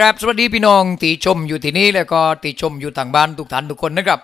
ครับสวัสดีพี่น้องตีชมอยู่ที่นี่แล้วก็ตีชมอยู่ทางบ้านทุกท่านทุกคนนะครับ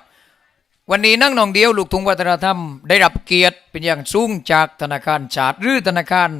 วันนี้นั่งนองเดียวลูกทุ่งวัฒนธรรมได้รับเกียรติเป็นอย่างสูงจากธนาคารชาติหรือธนาคาร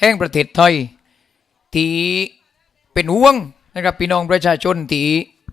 แห่งประเทศไทยที่เป็นห่วงนะครับพี่น้องประชาชนที่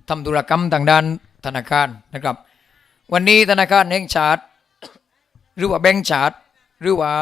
ทำธุรกรรมทางด้านธนาคารนะครับ วันนี้ธนาคารแห่งชาติ หรือว่าแบงก์ชาติ หรือว่า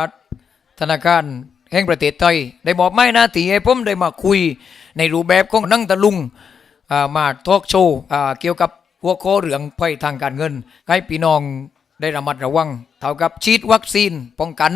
ธนาคาร แห่งประเทศไทยได้มอบหมายหน้าที่ให้ผมได้มาคุยในรูปแบบของนั่งตะลุงอ่ามาทอล์กโชว์เกี่ยวกับหัวข้อเรื่องภัยทางการเงิน ให้พี่น้องได้ระมัดระวัง เท่ากับฉีดวัคซีนป้องกัน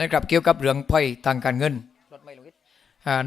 นะครับเกี่ยวกับเรื่องภัยทางการเงิน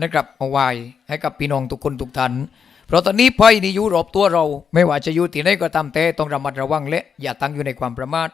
นะครับเอาไว้ให้กับพี่น้องทุกคนทุกท่านเพราะตอนนี้ภัยนี่อยู่รอบตัวเรา ไม่ว่าจะอยู่ที่ไหนก็ตามแต่ต้องระมัดระวังและอย่าตั้งอยู่ในความประมาท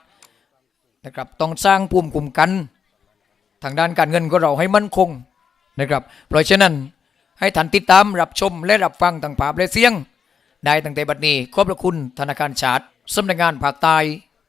นะครับต้องสร้างภูมิคุ้มกัน ทางด้านการเงินของเราให้มั่นคงนะครับ เพราะฉะนั้นให้ท่านติดตามรับชมและรับฟังต่างภาพและเสียง ได้ตั้งแต่บัดนี้ขอบพระคุณธนาคารชาติสำนักงานภาคใต้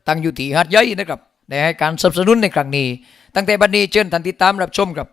ตั้งอยู่ที่หาดใหญ่นะครับได้ให้การสนับสนุนในครั้งนี้ ตั้งแต่บัดนี้เชิญท่านติดตามรับชมครับ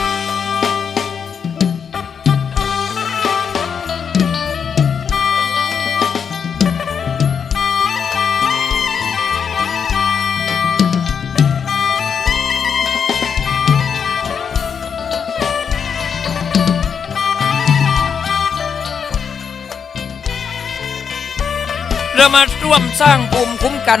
มาร่วมสร้างภูมิคุ้มกัน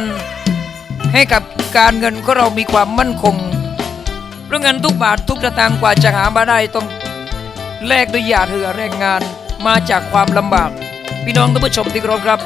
ให้กับการเงินของเรามีความมั่นคงเพราะเงินทุกบาททุกสตางกว่าจะหามาได้ต้องแลกด้วยหยาดเหงื่อแรงงานมาจากความลำบาก พี่น้องท่านผู้ชมที่เคารพครับ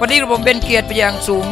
วันนี้ผมเป็นเกียรติไปนอย่างสูง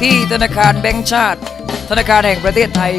ที่ธนาคารแบงก์ชาติ ธนาคารแห่งประเทศไทย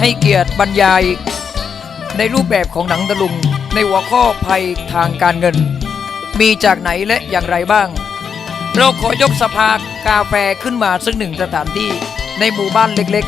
ให้เกียรติบรรยาย ในรูปแบบของหนังตะลุง ในหัวข้อภัยทางการเงิน มีจากไหนและอย่างไรบ้าง เราขอยกสภากาแฟขึ้นมาซึ่งหนึ่งสถานที่ในหมู่บ้านเล็ก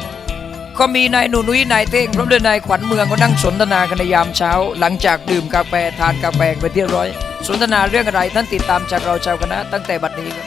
ๆ ก็มีนายหนูนุ้ยนายเท่งพร้อมด้วยนายขวัญเมืองก็นั่งสนทนากันในยามเช้า หลังจากดื่มกาแฟทานกาแฟไปที่เรียบร้อย สนทนาเรื่องอะไรท่านติดตามจากเราชาวคณะตั้งแต่บัดนี้ครับ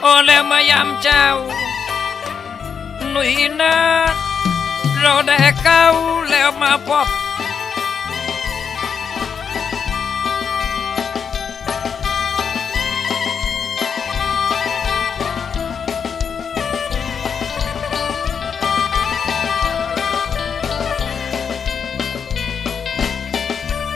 โอ้แล้วมายามเจ้าหนุ่ยนะเราได้เก้าแล้วมาพบ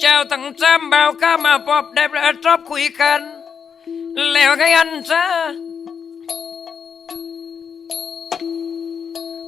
เจ้าตั้งจำเบาข้ามาพบได้ประจบคุยกัน แล้วก็ยันซะ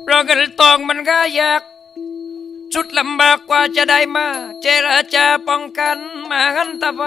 เพราะเงินตองมันก็ยากชุดลำบากกว่าจะได้มา เจรจาป้องกันมาหันตะไป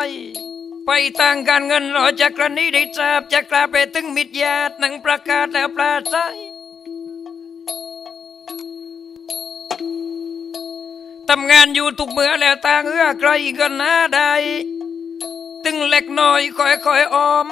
ไปทางการเงินเราจะกระนี้ได้ทราบจะกลาไปถึงมิตรญาติหนังประกาศแล้วปลาใจ ทำงานอยู่ทุกเมื่อแล้วต่างเอื้อใครกันหน้าใดตึงเล็กน้อยค่อยๆออม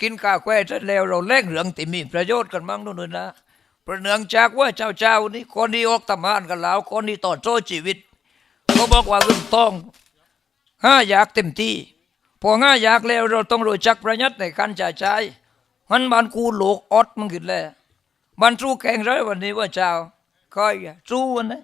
กินข้าวแควเสร็จแล้วเราเล่งเรื่องที่มีประโยชน์กันมั่งนู่นนนะประเนืองจากว่าเจ้าเจ้าๆนี่คนที่ออกทำงานกันแล้วคนที่ต่อโซ่ชีวิตเขาบอกว่าเงินทองห้าอยากเต็มที่พอห้าอยากแล้วเราต้องรู้จักประหยัดในการจ่ายใช้มันบานกูโลกอดมันขึ้นแล้วบันสู้แข่งเลยวันนี้ว่าเจ้า ค่อยสู้นะ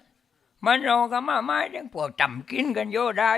มันเราก็มาไม้เรื่องพวกจำกินกันโยได้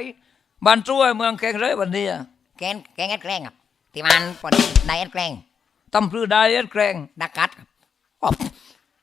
บ้านช่วยเมืองแข่งเลยวันนี้แกงแกงแอดแกล้งครับที่มันพอดีได้แอดแกล้งตำพลือได้เฮ็ดแกรงดักกัดครับอ๊อบ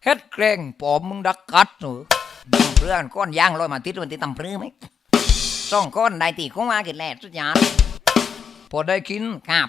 เฮ็ดแกรงปอมมึงดักกัดหนูเพื่อนก้อนย่างลอยมาติดมันติดตำพรือไหมสองก้อนได้ตีของมากินแหล่สุดยอดพอได้กินครับ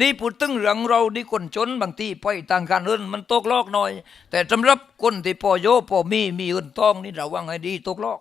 นี่พูดถึงเรื่องเราดีคนจนบางทีไปต่างการเงินมันตกลอกหน่อย แต่สำหรับคนที่พอโยพอมีมีเงินทองนี่ระวังให้ดีตกลอก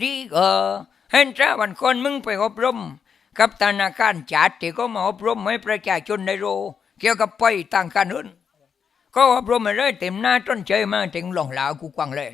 ดีเออเห็นจ้าวันคนมึงไปอบรม กับธนาคารจัดที่ก็มาอบรมให้ประชาชนได้รู้เกี่ยวกับไปต่างกันอื่นก็อบรมมาเลยเต็มหน้าต้นใจมาถึงหลงหลากูกวางเลย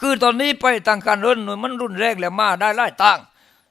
คือตอนนี้ไปต่างกันอื่นมันรุนแรงแล้วมาได้หลายต่าง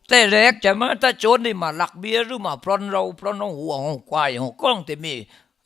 แต่แรกจะมาถ้าโจรนี่มาหลักเบียร์หรือมาปล้นเราปล้นเอาหัวเอาควายเอากล้องที่มี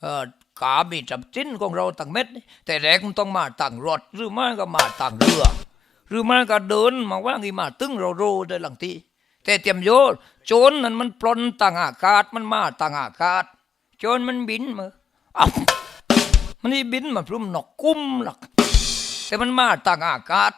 เอ่อขามีจับจิ้นของเราต่างเม็ด แต่แรกมันต้องมาต่างรถหรือม่ก็มาต่างเรือ หรือม่ก็เดินมาว่างี้มาตึงเราโรได้หลังทีแต่เตรียมโยโจรนั้นมันปลนต่างอากาศมันมาต่างอากาศ โจรมันบินมาอ้ามันนี่บินมาพรุ่มนกกุ้มหลัก แต่มันมาต่างอากาศ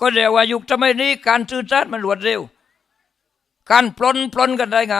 ก็เรียกว่ายุคสมัยนี้การสื่อสารมันรวดเร็ว การปล้นปล้นกันได้ไง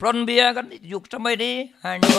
ปล้นเบียร์กันยุคสมัยนี้ฮันโอ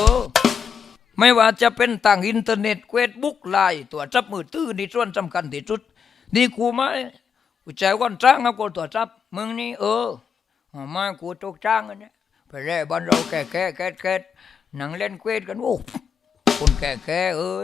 ไม่ว่าจะเป็นต่างอินเทอร์เน็ตเฟซบุ๊กไลน์ตัวจับมือถือนี่ส่วนสำคัญที่สุด นี่กูไม่กูใจก่อนจ้างเอากูตัวจับมึงนี่เออเอามากูตกจ้างกันเนี่ยไปแร่บ้านเราแก่แก่แก่แก่หนังเล่นเควสกันโอ้คนแก่แก่เออ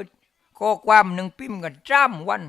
ข้อความหนึ่งพิมพ์กันจ้ำวัน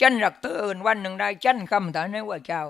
ฉันรักเธออื่นวันหนึ่งได้ฉันคำถามนี้ว่าเจ้า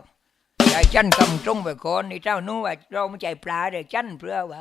ใจฉันคำตรงไปก่อนนี่เจ้านู้ว่าเราไม่ใจปลาเดี๋ยวฉันเพื่อว่า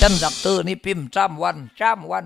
ฉันรักเธอนี่พิมพ์สามวันสามวัน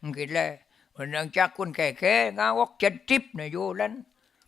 มึงคิดเลยวันนึงจากคุณแก่แค่งาวกเจ็ดทิปเนี่ยอยู่เล่น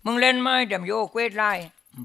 มึงเล่นไม่เดี๋ยวโยเควทไล่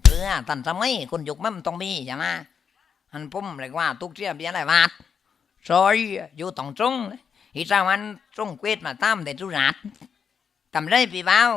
เพื่อตันสมัยคุณหยกมั่มต้องมีใช่ไหมอันปุ่มเลยว่าทุกเที่ยบเยอะไรยบาทซอยอยู่ตองจงอีสาวันจงเควทมาตามแต่จุรัดทำได้พี่บ้าว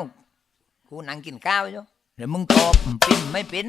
กูนั่งกินข้าวอยู่เดี๋ยวมึงตอบพิมไม่เป็น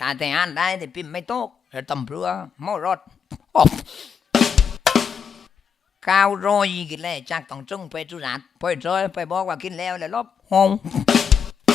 ตาแต่อ่านได้แต่พิมไม่โตกแล้วตำเรือมารถอ๊อบข้าวโรยกินแล้วจากต้องจงไปจุฬาไปจอยไปบอกว่ากินแล้วแล้วลบห้อง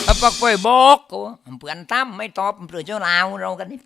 แล้วปักไปบอกกูเพื่อนตั้มไม่ตอบเพื่อนเจ้าลาวเรากันนี่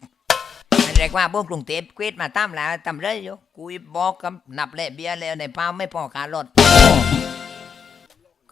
เรียกว่าพวกกรุงเทพเกวดมาตั้มแล้วตั้มเลยอยู่กูบอกกับนับแลเบียแล้วในปล่าไม่พอการรถ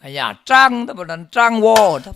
ขยะจังแต่บนั้นจังวอทับ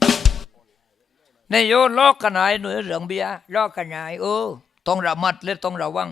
ในโยลอกกันไหนหน่วยเหลืองเบียลอกกันไหนเออต้องระมัดและต้องระวัง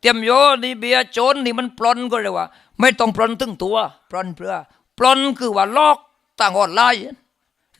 เตรียมโยนี่เบียโจรนี่มันปล้นก็เลยว่า ไม่ต้องปล้นถึงตัวปล้นเพื่อปล้นคือว่าลอกต่างออนไลน์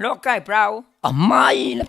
ลอกใกล้เปล่าอะไม่ละ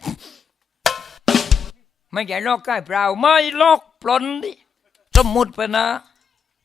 ไม่ใช่ลอกใกล้เปล่าไม่ลอกปล้นดิสมมุติไปนะ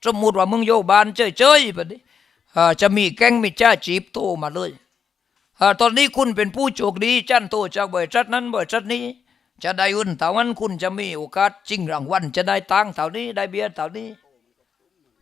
สมมุติว่ามึงโยบานเฉยๆไปดิ จะมีแก๊งมิจฉาชีพโตมาเลยอตอนนี้คุณเป็นผู้โชคดีจันโตจากบริษัทนั้นบริษัทนี้ จะได้หุ้นเท่านั้นคุณจะมีโอกาสจริงรางวัลจะได้ตังค์เท่านี้ได้เบียร์เท่านี้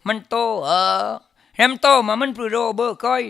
มันโตเออแฮมโตมามันปรโรเบอร์ก้อย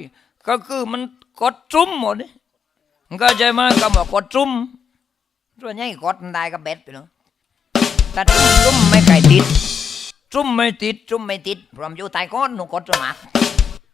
ก็คือมันกดจุ้มหมดนี่ก็ใจมากคำว่ากดจุ้มตัวนี้กดมันได้ก็เบ็ดไปเนาะแต่จุ้มจุ้มไม่ไก่ติดจุ้มไม่ติดจุ้มไม่ติดพร้อมอยู่ใต้ก้อนหนูกดจนหมาก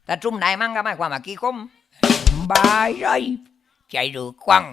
แต่จุ่มได้มั่งก็หมายความว่ากี่คมบายไรใจหรือกวัง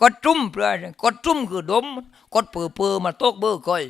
กดจุ่มเปล่ากดจุ่มคือดมกดเปือเปือมาตกเบอร์ก่อย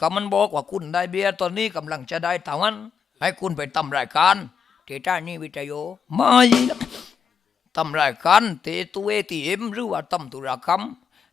ก็มันบอกว่าคุณได้เบียร์ตอนนี้กำลังจะได้เท่านั้นให้คุณไปทำรายการที่ท่านี่วิทยุไม่ละทำรายการเตตัวเอทีเอ็มหรือว่าทำธุรกรรม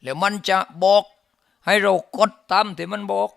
แล้วมันจะบอก ให้เรากดตามที่มันบอก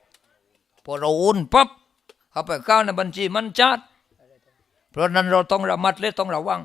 พอเราโอนปั๊บเข้าไปเข้าในบัญชีมันจัด เพราะนั้นเราต้องระมัดและต้องระวัง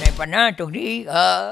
ในปัญหาตรงนี้เออ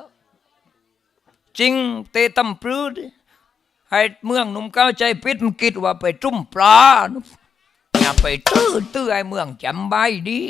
จริงเตะตำปลื้ดให้เมืองหนุ่มก้าวใจพิษมันคิดว่าไปจุ่มปลานุ่มอย่าไปตื้อตื้อไอ้เมืองจำใบดี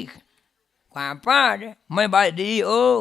กว่าป้าเนี่ยไม่ใบดีเออ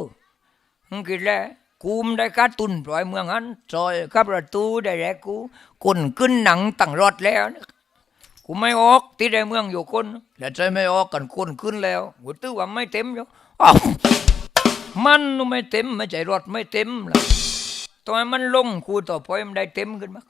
มึงคิดแล้วกูมได้การตุนปล่อยเมืองนั้นซอยกับประตูได้แล้วกูคนขึ้นหนังตั้งรถแล้ว กูไม่ออกที่ได้เมืองอยู่คนแล้วใจไม่ออกกันคนขึ้นแล้วกูตื้อว่าไม่เต็มอยู่อ้าวมันไม่เต็มไม่ใจรถไม่เต็มเลยตอนมันลงกูต่อไปมันได้เต็มขึ้นมา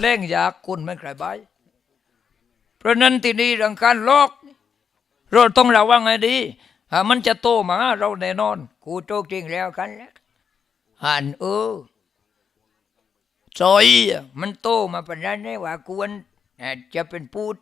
แรงอยากคนไม่ใครบายเพราะนั้นที่นี่เรื่องการลอกเราต้องระวังให้ดีอ่ามันจะโตมาเราแน่นอน กูโตจริงแล้วกันแล้วหันเออซอยมันโตมาป็นนั้นได้ว่าควรเอ่อ จะเป็นพูด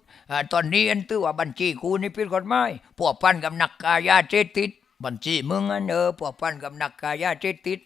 ตอนนี้อันตื้อว่าบัญชีกูนี่ผิดกฎหมายพวกพันกับนักกายาเสพติดบัญชีมึงอันเออพวกพันกับนักกายาเสพติด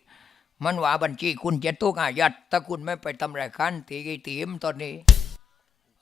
มันว่าบัญชีคุณจะถูกอายัดถ้าคุณไม่ไปทำรายการตีกี่ตีมตอนนี้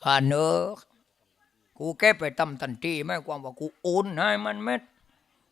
อ่าเนอกูแค่ไปทำทันทีไม่ความว่ากูโอนให้มันเม็ด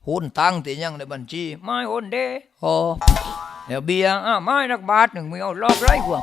โอนตังที่ยังในบัญชี ไม่โอนเด้โอเดี๋ยวเบียร์อะไม่รักบาทหนึ่งไม่เอาลอกไรกว่า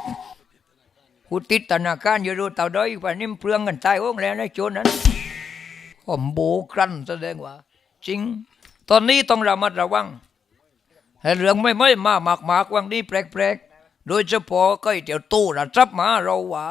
กูติดธนาคารอยู่ดูเต่าด้อยป่านนี้เปลืองกันตายโอ้งแล้วนะโจรนั้นผมโบกรันแสดงว่า จริง ตอนนี้ต้องระมัดระวังให้เรื่องไม่ไม่มาหมากหมากวังนี้แปลกๆ โดยเฉพาะก็ไอเดี๋ยวตู้ระจับมาเราว่า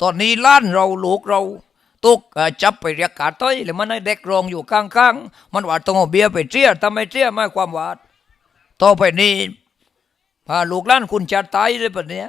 ตอนนี้ล้านเราลูกเราตุกจับไปเรียกกาต้อยแล้วมันให้เด็กรองอยู่ข้างๆ มันว่าต้องเอาเบียร์ไปเชี่ยทำไมเชี่ยไม่ความว่าต่อไปนี้พาลูกล้านคุณจะตายเลยปะเนี้ย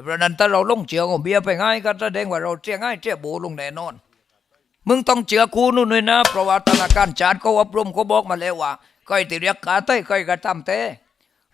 เพราะนั้นถ้าเราลงเชือกเอาเบียร์ไปง่ายก็แสดงว่าเราเชี่ยง่ายเชี่ยโบลงแน่นอน มึงต้องเชื่อกูนู่นเลยนะ เพราะว่าธนาคารชาติเขาอบรมเขาบอกมาแล้วว่าก้อยติเรียกกาเต้ก้อยกระทำเต้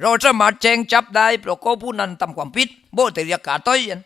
เราสามารถแจ้งจับได้เพราะเขาผู้นั้นทำความผิดโบติเรียกกาเต้ยัน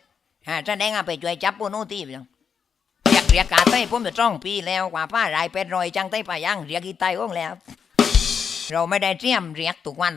ฮะแสดงว่าไปช่วยจับปูนู้นที่พี่น้องเรียกเรียกกาเต้ผมจะจ้องปีแล้วกว่าป้ารายเป็ดรอยจังเต้ป่ายังเรียกอีไตอ้องแล้ว เราไม่ได้เตรียมเรียกทุกวัน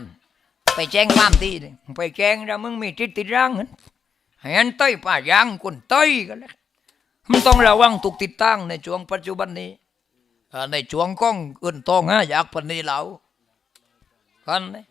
ไปแจ้งความที่ไปแจ้งแล้วมึงมีจิตติดร่าง นั้นให้อันเต้ยป่ายางคนเต้ยกันแล้วมันต้องระวังถูกติดตั้งในช่วงปัจจุบันนี้ในช่วงก้องอื่นตองฮะอยากปันนี้เรากันนะ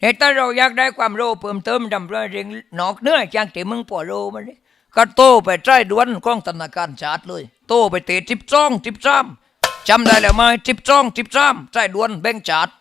เหตุถ้าเราอยากได้ความรู้เพิ่มเติมจำเรื่องนอกเหนื้อจากที่มึงปวดรู้มันนี่ก็โตไปใช้ด่วนของธนาคารชาติเลย โตไปเตะจิบจ้องจิบจ้ำจำได้แล้วไหมจิบจ้องจิบจ้ำใช้ด่วนแบงก์ชาติ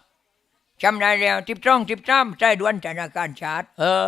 จำได้แล้วทิบจ้องทิบจ้ำใจด่วนธนาคารชาติเออ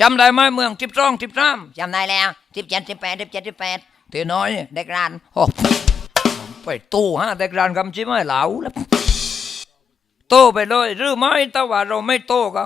จำได้ไหมเมืองทิบจ้องทิบจ้จำได้แล้วสิบเจ็ดสิบแปดสิบเจ็ดสิบแปดำเตน้อยเด็กร้านโอ้ไปตู้ฮะแต่กรานคำชิไม่เหลาแล้วโตไปเลยหรือไม่แต่ว่าเราไม่โตก็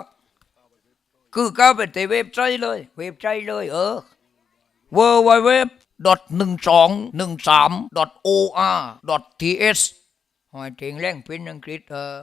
คือเข้าไปที่เว็บไซต์เลยเว็บไซต์เลยเออ w w w หนึ่งสองหนึ่งสาม or th หอยเถียงแรงเป็นอังกฤษเออ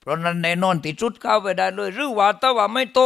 เพราะนั้นแน่นอนที่สุดเข้าไปได้เลยหรือว่าถ้าว่าไม่โต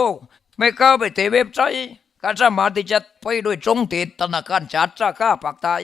ไม่เข้าไปที่เว็บไซต์ก็สามารถที่จะไปโดยตรงที่ธนาคารชาติสาขาปากใต้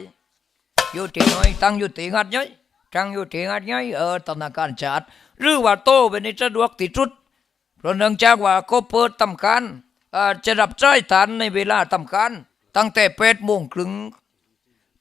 อยู่ที่น้อยตั้งอยู่ที่หัดใหญ่ตั้งอยู่ที่หัดใหญ่เออธนาคารชาติหรือว่าโตไปนี่สะดวกที่สุดเพราะเนื่องจากว่าเขาเปิดทำการจะรับใช้ฐานในเวลาทำการตั้งแต่แปดโมงครึ่ง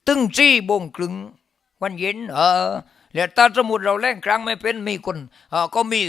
ตึงสี่โมงครึ่งวันเย็นเออแล้วถ้าสมมติเราแล่งครั้งไม่เป็นมีคนเออก็มี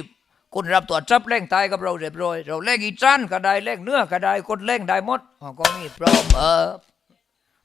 คนรับตรวจจับแล่งตายกับเราเรียบร้อย เราแล่งอีจานก็ได้แล่งเนื้อก็ได้คนแล่งได้หมดอ๋อก็มีพร้อมเออ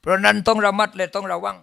เพราะนั้นต้องระมัดและต้องระวัง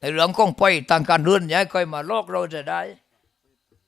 ในเรื่องของไปต่างการเรือนอย้ายค่อยมาโลกเราจะได้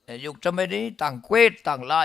แต่ยุคสมัยนี้ต่างเควทต่างไล่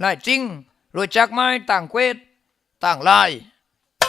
ไล่จริงรู้จักไหมต่างเควทต่างไล่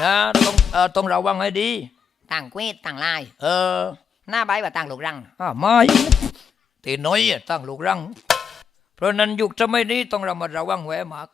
นะต้องเออต้องระวังให้ดี ต่างเควสต่างลายเออหน้าใบว่าต่างลูกรังอ้าวไม่ ตีน้อยตั้งลูกรัง เพราะนั้นยุคสมัยนี้ต้องระมัดระวังแหวมาก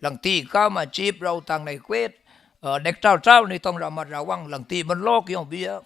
หลังตีเข้ามาจีบเราต่างในเควสเด็กเจ้าเจ้านี่ต้องระมัดระวังหลังตีมันลอกย่องเบียร์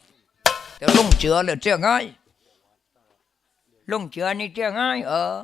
แต่ลงเชื่อเลยเชื่อง่ายลงเชื่อนี่เชื่อง่าย เออ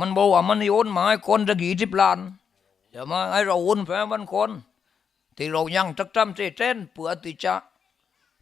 มันบอกว่ามันโยนหมาให้คนจะกี่สิบล้านเดี๋ยวมาให้เราอนไปให้มันคน ที่เรายังจักจำเจเจนเพื่อที่จะ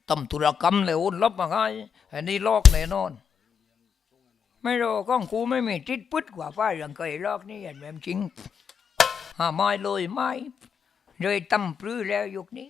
ทำธุรกรรมเลยโอนรับมาให้อันนี้ลอกแน่นอน ไม่รอก้องกูไม่มีจิตพุดกว่าฝ้ายเรื่องเคยลอกนี่อย่างแบบจริงหาไม้เลยไม้เลยตำปรือแล้วยุคนี้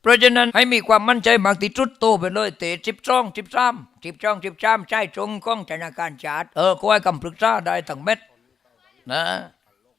เพราะฉะนั้นให้มีความมั่นใจมากที่สุดโตไปเลยเตะสิบสองสิบสามสิบสองสิบสามใช่ตรงกล้องธนาคารชาติเออก็ให้คำปรึกษาได้ทั้งเม็ดนะ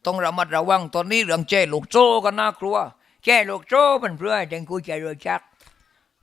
ต้องระมัดระวังตอนนี้เรื่องเจ้ลูกโซ่ก็น่ากลัวเจ้ลูกโซ่มันเพื่อให้ถึงกูจรู้จัก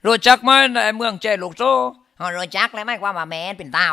รู้จักไหมในเมืองเจ้ลูกโซ่ฮอรู้จักเลยไหมความว่าแม่เป็นเต่า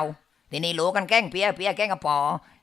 ทีนี้ลูกกันแกล้งเปียเปียแกล้งกับปอ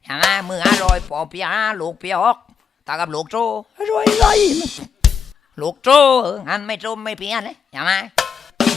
ใช่ไหมมือห้าร้อยปอเปียห้าลูกเปียฮอกตากับลูกโซ่รวยไรลูกโซ่เอองั้นไม่โจมไม่เปียเลยใช่ไหม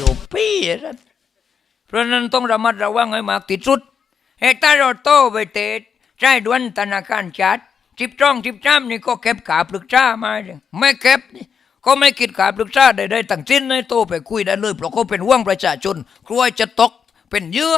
ลูกพี่นั่นเพราะนั้นต้องระมัดระวังให้มากที่สุดเหตุถ้าเราโตไปเตะใช้ด่วนธนาคารชาติจิบจ้องจิบจ้ำนี่ก็เก็บขาปรึกษามาเลยไม่เก็บนี่ก็ไม่คิดขาปรึกษาใดๆตั้งสิ้นให้โตไปคุยได้เลยเพราะเขาเป็นห่วงประชาชนกลัวจะตกเป็นเหยื่อ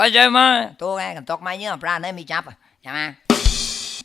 เข้าใจไหมตัวไงกันตกไม้เยื่อปลาเนื้อมีจับอะใช่ไหม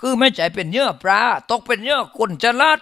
คือไม่ใช่เป็นเหยื่อปลาตกเป็นเหยื่อคนฉลาด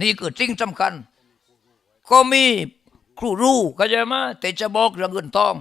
นี่คือสิ่งสำคัญ ก็มีครูรู้เข้าใจไหมแต่จะบอกเรื่องเงินทอง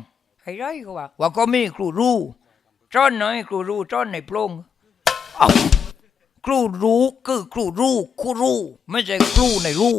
ให้ไรก็ว่าว่าก็มีครูรู้จ้อนหน่อยครูรู้จ้อนในโพรงเอ้าครูรู้คือครูรู้ครูรู้ไม่ใช่ครูในรู้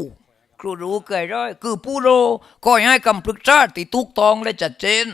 ครูรู้เกิดได้คือผู้รู้ก็ให้คำปรึกษาที่ถูกต้องและชัดเจน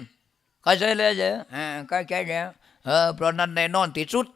เข้าใจเลยจ้ะอ่าเข้าใจแล้วเออเพราะนั้นแน่นอนที่สุด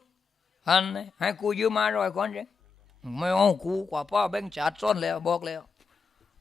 อันนี้ให้กูยืมมาร้อยก่อนจ้ะไม่เอากูกว่าป้าแบงค์จัดซ่อนแล้วบอกแล้ว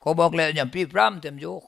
เขาบอกแล้วอย่าพี่พร่ำเต็มโยก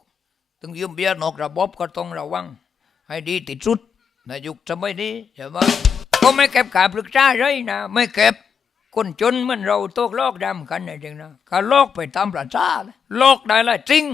ถึงยืมเบียร์นอกระบบก็ต้องระวัง ให้ดีติดสุดในยุคสมัยนี้ใช่ไหมก็ไม่เก็บการปรึกษาเลยนะ ไม่เก็บคนจนเหมือนเราตกลอกดำกันนะจริงนะการลอกไปตามประชาเลยลอกได้ละจริง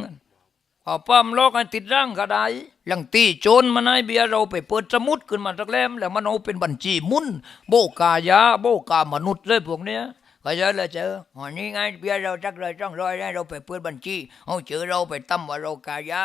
พอปั้มลอกให้ติดร่างก็ได้ลังตีโจรมันให้เบียเราไปเปิดสมุดขึ้นมาสักเล่มแล้วมันเอาเป็นบัญชีมุนโบกายาโบกามนุษย์เลยพวกเนี้ยก็จะเลยเจออ๋อนี่ไงเบียเราจักเลยจ้องรอยได้เราไปเปิดบัญชีเอาเจอเราไปตั้มว่าเรากายา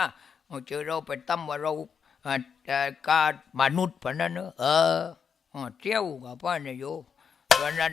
เอาเจอเราไปตั้มว่าเราอาเอ่อกามนุษย์พนั้นเนอะเออเที่ยวกับป้าเนี่ยโยเพราะนั้น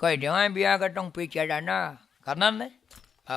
ก็เดี๋ยวให้เบียก็ต้องพิจารณาขนาดนั้นเลยอ่า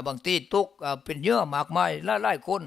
บางทีตุกอ่าเป็นเยอะมากมายหลายหลายคน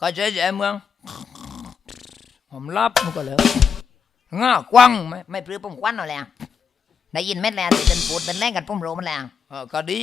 ก็ใช้ใจเมืองผมรับมันก็แล้วง่ากว้างไหมไม่ปลื้มผมควันเอาแล้วได้ยินเม็ดแล้วติเป็นปูดเป็นแรงกันพุ่มโรมันแล้วก็ดี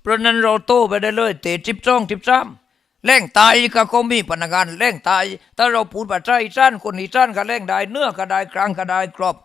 เพราะนั้นเราโตไปได้เลยเตะจิบจ้องจิบซ้ำแรงตายก็คงมีพนักงานแรงตายถ้าเราพูดภาษาอีสานคนอีสานก็แรงได้เนื้อก็ได้กลางก็ได้กรอบ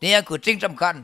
เนี่ยคือสิ่งสำคัญ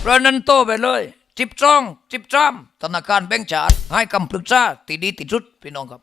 เพราะนั้นโตไปเลย จิบจ้องจิบจ้ำธนาคารแบงก์ชาติให้คำปรึกษาที่ดีที่สุดพี่น้องครับ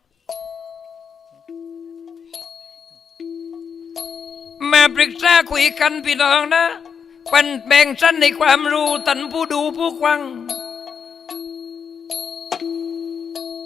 แม่ปรึกษาคุยกันพี่น้องนะเป็นแบ่งชั้นในความรู้ตันผู้ดูผู้ฟัง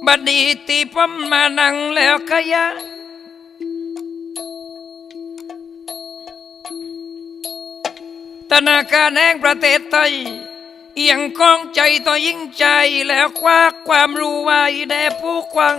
บัดนี้ตีผมมานั่งแล้วขยะธนาคารแห่งประเทศไทย เอียงกองใจต่อยิ่งใจแล้วควักความรู้ไว้แด่ผู้ฟัง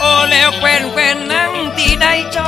โอ้แล้วแควนแควนนั่งที่ได้จอ